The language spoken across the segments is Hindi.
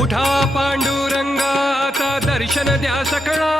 उठा पांडुरंगा आता दर्शन द्या सकळा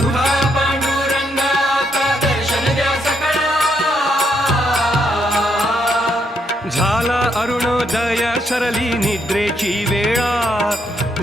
तुझा पांडुरंगाचा दर्शन द्या सकळा झाला अरुणोदय सरली निद्रेची वेळा.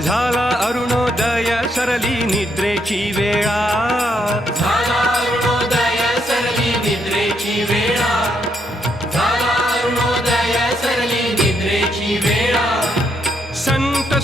झाला अरुणोदय सरली निद्रेची वेळा.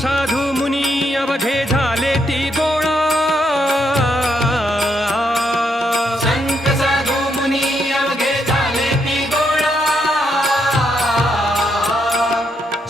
साधू मुनी अवघे झाले ती गोळा संत साधू मुनी अवघे झाले ती गोळा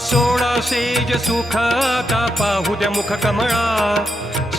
सोळा सेज सुख आता पाहू द्या मुख कमळा।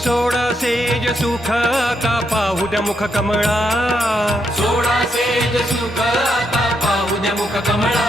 सोळा सेज सुख का पाहू द्या मुख कमळा। सोळा सेज सुख का पाहू द्या मुख कमळा।